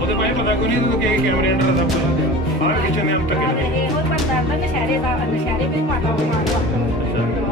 ਉਹਦੇ ਬਾਰੇ ਪਤਾ ਕੋਈ ਨਹੀਂ ਤੂੰ ਕਿ ਕੈਮਰੇ ਅੰਦਰ ਸਭ ਕੁਝ ਬਾਹਰ ਕਿਚਨ ਦੇ ਅੰਦਰ ਨਾਲੇ ਕਿਹਨੇ ਇਹੋ ਬੰਦਾ ਦਾ ਨਸ਼ਹਿਰੇ ਦਾ ਨਸ਼ਹਿਰੇ ਵੀ ਮਾਤਾ ਬਿਮਾਰ ਵਾ।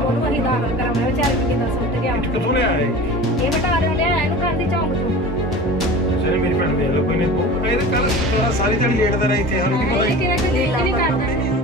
ਉਹਨੂੰ ਅਸੀਂ ਦਾਖਲ ਕਰਾਉਣਾ ਵਿਚਾਰ ਕਿ ਕਿਦਾਂ ਸੁੱਟ ਗਿਆ। ਕਿੱਥੋਂ ਲਿਆ ਹੈ ਇਹ ਬਟਾਲੇ ਲਿਆ ਇਹਨੂੰ ਗਾਂਧੀ ਚੌਂਕ ਤੋਂ ਸਰ ਮੇਰੀ ਭੈਣ ਦੇ ਲੋ ਕੋਈ ਨਹੀਂ। ਇਹ ਤਾਂ ਕੱਲ ਸਾਰਾ ਸਾਰੀ ਦਿਹਾੜੀ ਲੇਟ ਦਾ ਰਹੀ ਇੱਥੇ ਸਾਨੂੰ ਕੀ ਪਤਾ? ਇਹ ਸੀ। ਕਿਹੜਾ ਕਿ ਨਹੀਂ। ਕਰਦਾ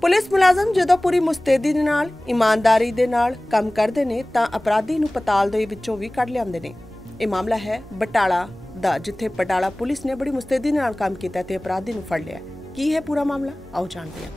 ਪੁਲਿਸ ਮੁਲਾਜ਼ਮ ਜਦੋਂ ਪੂਰੀ ਮੁਸਤੈਦੀ ਦੇ ਨਾਲ ਇਮਾਨਦਾਰੀ ਦੇ ਨਾਲ ਕੰਮ ਕਰਦੇ ਨੇ ਤਾਂ ਅਪਰਾਧੀ ਨੂੰ ਪਤਾਲ ਦੇ ਵਿੱਚੋਂ ਵੀ ਕੱਢ ਲਿਆਉਂਦੇ ਨੇ। ਇਹ ਮਾਮਲਾ ਹੈ ਬਟਾਲਾ ਦਾ ਜਿੱਥੇ ਬਟਾਲਾ ਪੁਲਿਸ ਨੇ ਬੜੀ ਮੁਸਤੈਦੀ ਨਾਲ ਕੰਮ ਕੀਤਾ ਤੇ ਅਪਰਾਧੀ ਨੂੰ ਫੜ ਲਿਆ। ਕੀ ਹੈ ਪੂਰਾ ਮਾਮਲਾ? ਆਓ ਜਾਣਦੇ ਹਾਂ।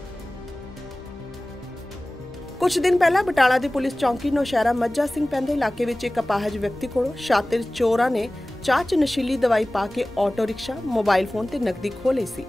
ਕੁਝ ਦਿਨ ਪਹਿਲਾਂ ਬਟਾਲਾ ਦੀ ਪੁਲਿਸ ਚੌਂਕੀ ਨੌਸ਼ਹਿਰਾ ਮੱਜਾ ਸਿੰਘ ਪੈਂਦੇ ਇਲਾਕੇ ਵਿੱਚ ਇੱਕ ਅਪਾਹਜ ਵਿਅਕਤੀ ਕੋਲੋਂ ਸ਼ਾਤਿਰ ਚੋਰਾਂ ਨੇ ਚਾਹ 'ਚ ਨਸ਼ੀਲੀ ਦਵਾਈ ਪਾ ਕੇ ਆਟੋ ਰਿਕਸ਼ਾ, ਮੋਬਾਈਲ ਫੋਨ ਤੇ ਨਕਦੀ ਖੋ ਲਈ ਸੀ।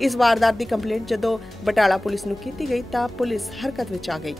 ਇਸ ਵਾਰਦਾਤ ਦੀ ਕੰਪਲੇਂਟ ਜਦੋਂ ਬਟਾਲਾ ਪੁਲਿਸ ਨੂੰ ਕੀਤੀ ਗਈ ਤਾਂ ਪੁਲਿਸ ਹਰਕਤ ਵਿੱਚ ਆ ਗਈ।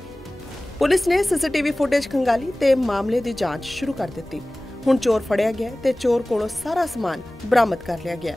ਪੁਲਿਸ ਨੇ ਸੀਸੀਟੀਵੀ ਫੁਟੇਜ ਖੰਗਾਲੀ ਤੇ ਮਾਮਲੇ ਦੀ ਜਾਂਚ ਸ਼ੁਰੂ ਕਰ ਦਿੱਤੀ। ਹੁਣ ਚੋਰ ਫੜਿਆ ਗਿਆ ਹੈ ਤੇ ਚੋਰ ਕੋਲੋਂ ਸਾਰਾ ਸਮਾਨ ਬਰਾਮਦ ਕਰ ਲਿਆ ਗਿਆ।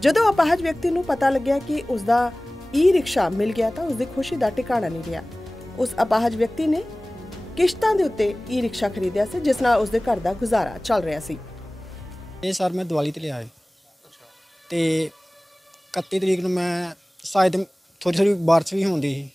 ਜਦੋਂ ਅਪਾਹਜ ਵਿਅਕਤੀ ਨੂੰ ਪਤਾ ਲੱਗਿਆ ਕਿ ਉਸ ਦਾ ਈ ਰਿਕਸ਼ਾ ਮਿਲ ਗਿਆ ਤਾਂ ਉਸ ਦੀ ਖੁਸ਼ੀ ਦਾ ਟਿਕਾਣਾ ਨਹੀਂ ਰਿਹਾ। ਉਸ ਅਪਾਹਜ ਵਿਅਕਤੀ ਨੇ ਕਿਸ਼ਤਾਂ ਦੇ ਉੱਤੇ ਈ ਰਿਕਸ਼ਾ ਖਰੀਦਿਆ ਸੀ, ਜਿਸ ਨਾਲ ਉਸ ਦੇ ਘਰ ਦਾ ਗੁਜ਼ਾਰਾ ਚੱਲ ਰਿਹਾ ਸੀ। ਇਹ ਸਰ ਮੈਂ ਦੀਵਾਲੀ ਤੇ ਲਿਆ ਹੈ ਤੇ 31 ਤਰੀਕ ਨੂੰ ਮੈਂ ਸ਼ਾਇਦ ਥੋੜੀ ਥੋੜੀ ਬਾਰਿਸ਼ ਵੀ ਹੁੰਦੀ ਸੀ।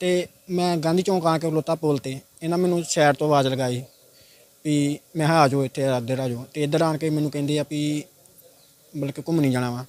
ਤੇ ਮੈਂ ਗਾਂਧੀ ਚੌਂਕ ਆ ਕੇ ਲੋਤਾ ਪੁਲ ਤੇ, ਇਹਨਾਂ ਮੈਨੂੰ ਸ਼ਹਿਰ ਤੋਂ ਆਵਾਜ਼ ਲਗਾਈ। ਵੀ ਮੈਂ ਕਿਹਾ, ਆ ਜਾਓ ਇੱਥੇ, ਇੱਧਰ ਆ ਜਾਓ। ਤੇ ਇੱਧਰ ਆਣ ਕੇ ਮੈਨੂੰ ਕਹਿੰਦੇ ਆ ਵੀ ਬਲਕਿ ਘੁੰਮਣੀ ਜਾਣਾ ਵਾ।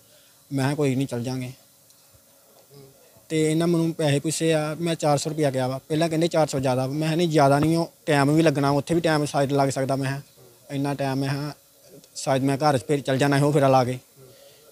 ਮੈਂ ਕਿਹਾ, ਕੋਈ ਨਹੀਂ, ਚੱਲ ਜਾਂਗੇ। ਤੇ ਇਹਨਾਂ ਮੈਨੂੰ ਪੈਸੇ ਪੁੱਛੇ ਆ, ਮੈਂ 400 ਰੁਪਇਆ ਗਿਆ ਵਾ। ਪਹਿਲਾਂ ਕਹਿੰਦੇ 400 ਜ਼ਿਆਦਾ ਵਾ। ਮੈਂ ਕਿਹਾ, ਨਹੀਂ, ਜ਼ਿਆਦਾ ਨਹੀਂ, ਉਹ ਟਾਈਮ ਵੀ ਲੱਗਣਾ, ਉੱਥੇ ਵੀ ਟਾਈਮ ਸ਼ਾਇਦ ਲੱਗ ਸਕਦਾ। ਮੈਂ ਕਿਹਾ, ਇੰਨਾ ਟਾਈਮ ਮੈਂ ਕਿਹਾ ਸ਼ਾਇਦ ਮੈਂ ਘਰ 'ਚ ਫਿਰ ਚੱਲ ਜਾਣਾ ਉਹ ਫੇਰਾ ਲਾ ਕੇ।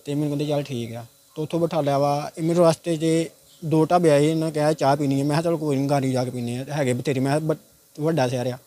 ਤੇ ਮੈਨੂੰ ਕਹਿੰਦੇ, ਚੱਲ ਠੀਕ ਆ। ਤੇ ਉੱਥੋਂ ਬਿਠਾ ਲਿਆ ਵਾ। ਇਹ ਮੇਰੇ ਰਸਤੇ 'ਚ ਦੋ ਢਾਬੇ ਆਏ, ਇਹਨਾਂ ਕਿਹਾ, ਚਾਹ ਪੀਣੀ ਹੈ। ਮੈਂ ਕਿਹਾ, ਚਲ ਕੋਈ ਨਹੀਂ ਗਾੜੀ ਜਾ ਕੇ ਪੀਨੇ ਆ। ਹੈਗੇ ਬਥੇਰੇ, ਮੈਂ ਕਿਹਾ ਬ- ਵੱਡਾ ਸ਼ਹਿਰ ਆ।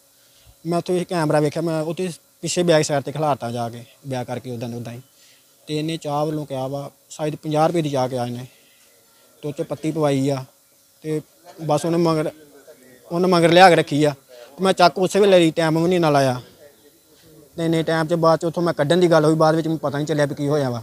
ਮੈਂ ਉੱਥੇ ਕੈਮਰਾ ਵੇਖਿਆ, ਮੈਂ ਉੱਥੇ ਪਿੱਛੇ ਬੈਕ ਸਾਈਡ ਤੇ ਖਿਲਾਰਤਾ ਜਾ ਕੇ ਵਿਆਹ ਕਰਕੇ ਉਦਾਂ ਦੇ ਉਦਾਂ ਹੀ। ਤੇ ਇਹਨੇ ਚਾਹ ਵੱਲੋਂ ਕਿਹਾ ਵਾ, ਸ਼ਾਇਦ 50 ਰੁਪਏ ਦੀ ਚਾਹ ਕਿਹਾ ਇਹਨੇ। ਤੇ ਉੱਤੇ ਪੱਤੀ ਪਵਾਈ ਆ, ਤੇ ਬਸ ਉਹਨੇ ਮਗਰ ਉਹਨੇ ਮਗਰ ਲਿਆ ਕੇ ਰੱਖੀ ਆ। ਤੇ ਮੈਂ ਚੱਕ ਉਸੇ ਵੇਲੇ ਲਈ ਟਾਈਮ ਵੀ ਨਹੀਂ ਨਾਲ ਆਇਆ। ਤੇ ਇੰਨੇ ਟਾਈਮ ਚ ਬਾਅਦ ਚ ਉੱਥੋਂ ਮੈਂ ਕੱਢਣ ਦੀ ਗੱਲ ਹੋਈ, ਬਾਅਦ ਵਿੱਚ ਮੈਨੂੰ ਪਤਾ ਨਹੀਂ ਚੱਲਿਆ ਵੀ ਕੀ ਹੋਇਆ ਵਾ।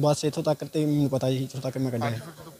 ਬਸ ਇੱਥੋਂ ਤੱਕ ਤੇ ਮੈਨੂੰ ਪਤਾ ਜੀ, ਇੱਥੋਂ ਤੱਕ ਮੈਂ ਕੱਢਿਆ।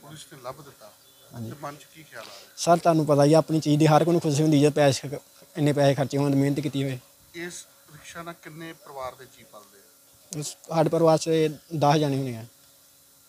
ਪੁਲਿਸ ਨੇ ਲੱਭ ਦਿੱਤਾ। ਤੇ ਮਨ 'ਚ ਕੀ ਖਿਆਲ ਆ ਰਿਹਾ? ਸਰ ਤੁਹਾਨੂੰ ਪਤਾ ਹੀ ਆ, ਆਪਣੀ ਚੀਜ਼ ਦੀ ਹਰ ਕੋਈ ਨੂੰ ਖੁਸ਼ੀ ਹੁੰਦੀ ਜੇ ਪੈਸੇ ਇੰਨੇ ਪੈਸੇ ਖਰਚੇ ਹੋਣ ਮਿਹਨਤ ਕੀਤੀ ਹੋਵੇ ਇਸ ਰਿਕਸ਼ਾ ਨਾਲ ਕਿੰਨੇ ਪਰਿਵਾਰ ਦੇ ਜੀ ਪਲਦੇ ਆ? ਉਸ ਸਾਡੇ ਪਰਿਵਾਰ 'ਚ 10 ਜਾਣੇ ਹੋਣੇ ਆ।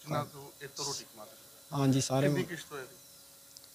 ਜਿਨ੍ਹਾਂ ਤੋਂ ਇਹ ਤੋਂ ਰੋਟੀ ਕਮਾਦੇ ਹਾਂਜੀ ਸਾਰੇ ਕਿੰਨੀ ਕਿਸ਼ਤ ਹੋਏਗੀ?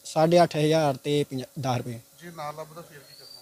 ਸਾਢੇ ਅੱਠ ਹਜ਼ਾਰ ਤੇ 10 ਰੁਪਏ। ਜੇ ਨਾ ਲੱਭਦਾ ਫਿਰ ਕੀ ਕਰਨਾ?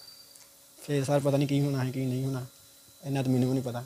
ਫੇਰ ਸਰ ਪਤਾ ਨਹੀਂ ਕੀ ਹੋਣਾ ਹੈ ਕੀ ਨਹੀਂ ਹੋਣਾ। ਇਹਨਾਂ ਤਾਂ ਮੈਨੂੰ ਵੀ ਨਹੀਂ ਪਤਾ।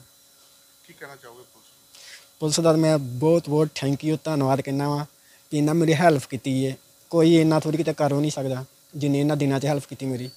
ਕੀ ਕਹਿਣਾ ਚਾਹੋਗੇ ਪੁਲਿਸ ਨੂੰ? ਪੁਲਿਸ ਦਾ ਮੈਂ ਬਹੁਤ ਬਹੁਤ ਥੈਂਕ ਯੂ ਧੰਨਵਾਦ ਕਹਿੰਦਾ ਵਾਂ ਕਿ ਇਹਨਾਂ ਮੇਰੀ ਹੈਲਪ ਕੀਤੀ ਹੈ। ਕੋਈ ਇੰਨਾ ਥੋੜੀ ਕਿਤੇ ਕਰ ਵੀ ਨਹੀਂ ਸਕਦਾ ਜਿੰਨੇ ਇਹਨਾਂ ਦਿਨਾਂ 'ਚ ਹੈਲਪ ਕੀਤੀ ਮੇਰੀ।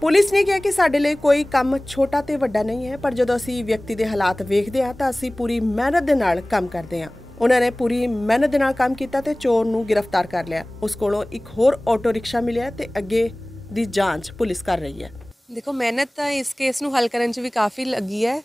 ਪੁਲਿਸ ਨੇ ਕਿਹਾ ਕਿ ਸਾਡੇ ਲਈ ਕੋਈ ਕੰਮ ਛੋਟਾ ਤੇ ਵੱਡਾ ਨਹੀਂ ਹੈ ਪਰ ਜਦੋਂ ਅਸੀਂ ਵਿਅਕਤੀ ਦੇ ਹਾਲਾਤ ਵੇਖਦੇ ਹਾਂ ਤਾਂ ਅਸੀਂ ਪੂਰੀ ਮਿਹਨਤ ਦੇ ਨਾਲ ਕੰਮ ਕਰਦੇ ਹਾਂ। ਉਹਨਾਂ ਨੇ ਪੂਰੀ ਮਿਹਨਤ ਦੇ ਨਾਲ ਕੰਮ ਕੀਤਾ ਤੇ ਚੋਰ ਨੂੰ ਗ੍ਰਿਫਤਾਰ ਕਰ ਲਿਆ। ਉਸ ਕੋਲੋਂ ਇੱਕ ਹੋਰ ਆਟੋ ਰਿਕਸ਼ਾ ਮਿਲਿਆ ਤੇ ਅੱਗੇ ਦੀ ਜਾਂਚ ਪੁਲਿਸ ਕਰ ਰਹੀ ਹੈ। ਦੇਖੋ ਮਿਹਨਤ ਤਾਂ ਇਸ ਕੇਸ ਨੂੰ ਹੱਲ ਕਰਨ 'ਚ ਵੀ ਕਾਫੀ ਲੱਗੀ ਹੈ।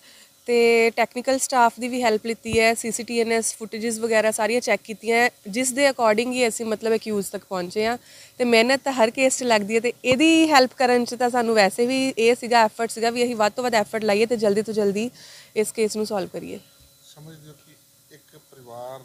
ਤੇ ਟੈਕਨੀਕਲ ਸਟਾਫ ਦੀ ਵੀ ਹੈਲਪ ਲਿੱਤੀ ਹੈ ਸੀਸੀਟੀਐਨਐਸ ਫੁਟੇजेस ਵਗੈਰਾ ਸਾਰੀਆਂ ਚੈੱਕ ਕੀਤੀਆਂ ਜਿਸ ਦੇ ਅਕੋਰਡਿੰਗ ਹੀ ਅਸੀਂ ਮਤਲਬ ਅਕਿਊਜ਼ ਤੱਕ ਪਹੁੰਚੇ ਆ ਤੇ ਮਿਹਨਤ ਤਾਂ ਹਰ ਕੇਸ 'ਚ ਲੱਗਦੀ ਹੈ ਤੇ ਇਹਦੀ ਹੈਲਪ ਕਰਨ 'ਚ ਤਾਂ ਸਾਨੂੰ ਵੈਸੇ ਵੀ ਇਹ ਸੀਗਾ ਐਫਰਟ ਸੀਗਾ ਵੀ ਅਸੀਂ ਵੱਧ ਤੋਂ ਵੱਧ ਐਫਰਟ ਲਾਈਏ ਤੇ ਜਲਦੀ ਤੋਂ ਜਲਦੀ ਇਸ ਕੇਸ ਨੂੰ ਸੋਲਵ ਕਰੀਏ। ਸਮਝਦੇ ਹੋ ਕਿ ਇੱਕ ਪਰਿਵਾਰ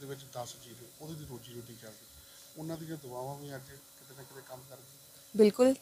ਦੇ ਵਿੱਚ 10 ਜੀਅ ਨੇ ਉਹਦੀ ਰੋਜੀ ਰੋਟੀ ਚੱਲਦੀ ਉਹਨਾਂ ਦੀਆਂ ਦੁਆਵਾਂ ਵੀ ਅੱਜ ਕਿਤੇ ਨਾ ਕਿਤੇ ਕੰਮ ਕਰਦੀਆਂ। ਬਿਲਕੁਲ।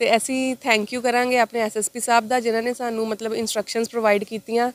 ਤੇ ਅਸੀਂ ਥੈਂਕ ਯੂ ਕਰਾਂਗੇ ਆਪਣੇ ਐਸਐਸਪੀ ਸਾਹਿਬ ਦਾ, ਜਿਨ੍ਹਾਂ ਨੇ ਸਾਨੂੰ ਮਤਲਬ ਇਨਸਟਰਕਸ਼ਨਸ ਪ੍ਰੋਵਾਈਡ ਕੀਤੀਆਂ।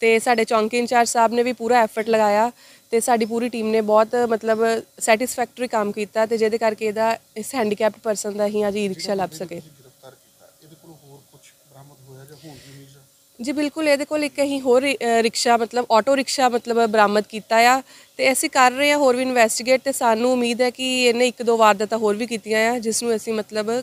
ਤੇ ਸਾਡੇ ਚੌਂਕੀ ਇੰਚਾਰਜ ਸਾਹਿਬ ਨੇ ਵੀ ਪੂਰਾ ਐਫਰਟ ਲਗਾਇਆ ਤੇ ਸਾਡੀ ਪੂਰੀ ਟੀਮ ਨੇ ਬਹੁਤ ਮਤਲਬ ਸੈਟੀਸਫੈਕਟਰੀ ਕੰਮ ਕੀਤਾ ਤੇ ਜਿਹਦੇ ਕਰਕੇ ਇਹਦਾ ਇਸ ਹੈਂਡੀਕੈਪਡ ਪਰਸਨ ਦਾ ਹੀ ਅੱਜ ਈ ਰਿਕਸ਼ਾ ਲੱਭ ਸਕੇ ਤੁਸੀਂ ਗ੍ਰਿਫਤਾਰ ਕੀਤਾ ਇਹਦੇ ਕੋਲ ਹੋਰ ਕੁਝ ਬਰਾਮਦ ਹੋਇਆ ਜਾਂ ਹੋਣ ਦੀ ਉਮੀਦ ਹੈ ਜੀ ਬਿਲਕੁਲ ਇਹਦੇ ਕੋਲ ਇੱਕ ਅਸੀਂ ਹੋਰ ਰਿਕਸ਼ਾ ਮਤਲਬ ਆਟੋ ਰਿਕਸ਼ਾ ਮਤਲਬ ਬਰਾਮਦ ਕੀਤਾ ਆ ਤੇ ਅਸੀਂ ਕਰ ਰਹੇ ਹਾਂ ਹੋਰ ਵੀ ਇਨਵੈਸਟੀਗੇਟ ਤੇ ਸਾਨੂੰ ਉਮੀਦ ਹੈ ਕਿ ਇਹਨੇ ਇੱਕ ਦੋ ਵਾਰਦਾਤਾਂ ਹੋਰ ਵੀ ਕੀਤੀਆਂ ਆ ਜਿਸ ਨੂੰ ਅਸੀਂ ਮਤਲਬ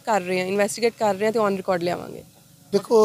ਕਰ ਰਹੇ ਹਾਂ ਇਨਵੈਸਟੀਗੇਟ ਕਰ ਰਹੇ ਹਾਂ ਤੇ ਔਨ ਰਿਕਾਰਡ ਲਿਆਵਾਂਗੇ। ਦੇਖੋ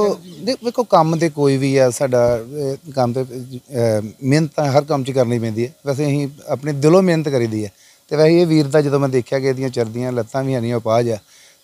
ਦੇਖੋ ਕੰਮ ਤੇ ਕੋਈ ਵੀ ਆ ਸਾਡਾ ਕੰਮ ਤੇ ਅਹ, ਮਿਹਨਤ ਤਾਂ ਹਰ ਕੰਮ 'ਚ ਕਰਨੀ ਪੈਂਦੀ ਹੈ। ਵੈਸੇ ਅਸੀਂ ਆਪਣੇ ਦਿਲੋਂ ਮਿਹਨਤ ਕਰੀਦੀ ਹੈ। ਤੇ ਵੈਸੇ ਇਹ ਵੀਰ ਦਾ ਜਦੋਂ ਮੈਂ ਦੇਖਿਆ ਕਿ ਇਹਦੀਆਂ ਚਰਦੀਆਂ ਲੱਤਾਂ ਵੀ ਹਨੀਆਂ ਉਪਾਜ ਆ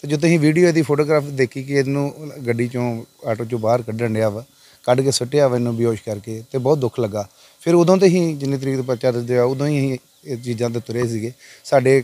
ਤੇ ਜਦੋਂ ਅਸੀਂ ਵੀਡੀਓ ਇਹਦੀ ਫੋਟੋਗ੍ਰਾਫ ਦੇਖੀ ਕਿ ਇਹਨੂੰ ਗੱਡੀ ਚੋਂ ਆਟੋ ਚੋਂ ਬਾਹਰ ਕੱਢਣ ਡਿਆ ਵਾ ਕੱਢ ਕੇ ਸੁੱਟਿਆ ਮੈਨੂੰ ਇਹਨੂੰ ਕਰਕੇ ਤੇ ਬਹੁਤ ਦੁੱਖ ਲੱਗਾ। ਫਿਰ ਉਦੋਂ ਤੇ ਹੀ ਜਿੰਨੀ ਤਰੀਕ ਤੋਂ ਪਰਚਾ ਦਿੱਤੇ ਆ ਉਦੋਂ ਹੀ ਅਸੀਂ ਇਹ ਚੀਜ਼ਾਂ ਤੇ ਤੁਰੇ ਸੀਗੇ। ਸਾਡੇ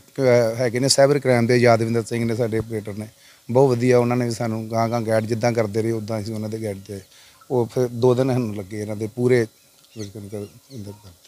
ਹੈਗੇ ਨੇ ਸਾਈਬਰ ਕ੍ਰਾਈਮ ਦੇ, ਯਾਦਵਿੰਦਰ ਸਿੰਘ ਨੇ ਸਾਡੇ ਆਪਰੇਟਰ ਨੇ। ਬਹੁਤ ਵਧੀਆ ਉਹਨਾਂ ਨੇ ਵੀ ਸਾਨੂੰ ਗਾਂ ਗਾਂ ਗਾਈਡ ਜਿੱਦਾਂ ਕਰਦੇ ਰਹੇ, ਉਦਾਂ ਅਸੀਂ ਉਹਨਾਂ ਦੇ ਗਾਈਡ ਤੇ ਉਹ ਫਿਰ ਦੋ ਦਿਨ ਸਾਨੂੰ ਲੱਗੇ ਇਹਨਾਂ ਦੇ ਪੂਰੇ ਅੰਦਰ ਕਰਤੇ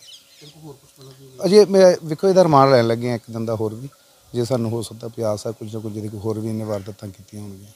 ਅਜੇ ਮੈਂ ਵੇਖੋ ਇਹਦਾ ਰਮਾਨ ਲੈਣ ਲੱਗੇ ਆ ਇੱਕ ਦਿਨ ਦਾ ਹੋਰ ਵੀ। ਜੇ ਸਾਨੂੰ ਹੋ ਸਕਦਾ ਪਿਆਸ ਆ, ਕੁਝ ਨਾ ਕੁਝ ਜਿਹਦੇ ਕੋਈ ਹੋਰ ਵੀ ਇਹਨੇ ਵਾਰਦਾਤਾਂ ਕੀਤੀਆਂ ਹੋਣਗੀਆਂ।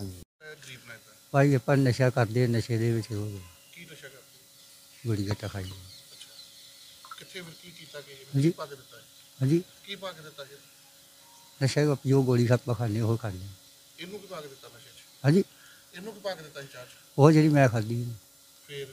ਹਾਂਜੀ। ਭਾਈ ਆਪਾਂ ਨਸ਼ਾ ਕਰਦੇ ਨਸ਼ੇ ਦੇ ਵਿੱਚ ਹੋ ਗਏ ਕੀ ਨਸ਼ਾ ਕਰਦੇ ਗੁੜੀ ਗੱਟਾ ਖਾਈ। ਕਿੱਥੇ ਫਿਰ ਕੀ ਕੀਤਾ ਕਿ। ਕੀ ਪਾ ਕੇ ਦਿੱਤਾ? ਹਾਂਜੀ। ਕੀ ਪਾ ਕੇ ਦਿੱਤਾ ਜੀ ਨਸ਼ਾ ਜੋ ਗੋਲੀ ਖਾਪਾ ਖਾਣੇ ਉਹ ਖਾਣੇ ਇਹਨੂੰ ਕੀ ਪਾ ਕੇ ਦਿੱਤਾ ਨਸ਼ੇ 'ਚ? ਹਾਂਜੀ। ਇਹਨੂੰ ਕੀ ਪਾ ਕੇ ਦਿੱਤਾ ਸੀ ਉਹ ਜਿਹੜੀ ਮੈਂ ਖਾਧੀ ਫਿਰ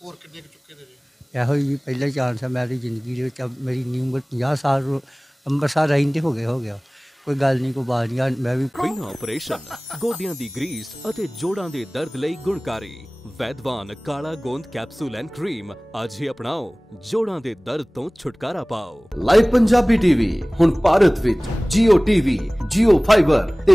ਹੋਰ ਕਿੰਨੇ ਕੁ ਚੁੱਕੇ ਦੇ ਜੀ? ਇਹੋ ਹੀ ਪਹਿਲਾ ਚਾਂਸ ਹੈ ਮੇਰੀ ਜ਼ਿੰਦਗੀ ਦੇ ਵਿੱਚ ਮੇਰੀ ਨੀ ਉਮਰ 50 ਸਾਲ ਅੰਮ੍ਰਿਤਸਰ ਰਹਿੰਦੇ ਹੋ ਗਏ ਹੋ ਗਿਆ। ਕੋਈ ਗੱਲ ਨਹੀਂ ਕੋਈ ਬਾਤ ਨਹੀਂ ਮੈਂ ਵੀ ਬਿਨਾਂ ਆਪਰੇਸ਼ਨ ਗੋਡਿਆਂ ਦੀ ਗਰੀਸ ਅਤੇ ਜੋੜਾਂ ਦੇ ਦਰਦ ਲਈ ਗੁਣਕਾਰੀ। ਵੈਦਵਾਨ ਕਾਲਾ ਗੋਂਦ ਕੈਪਸੂਲ ਐਂਡ ਕਰੀਮ ਅੱਜ ਹੀ ਅਪਣਾਓ। ਜੋੜਾਂ ਦੇ ਦਰਦ ਤੋਂ ਛੁਟਕਾਰਾ ਪਾਓ। ਲਾਈਵ ਪੰਜਾਬੀ ਟੀਵੀ ਹੁਣ ਭਾਰਤ ਵਿੱਚ Jio TV, Jio Fiber ਤੇ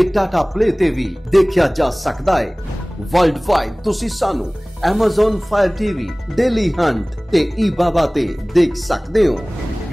Tata Play ਤੇ ਵੀ ਦੇਖਿਆ ਜਾ ਸਕਦਾ ਹੈ। ਵਰਲਡ ਵਾਈਡ ਤੁਸੀਂ ਸਾਨੂੰ Amazon Fire TV, Daily Hunt ਤੇ eBaba ਤੇ ਦੇਖ ਸਕਦੇ ਹੋ।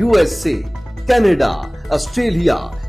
USA, Canada, Australia,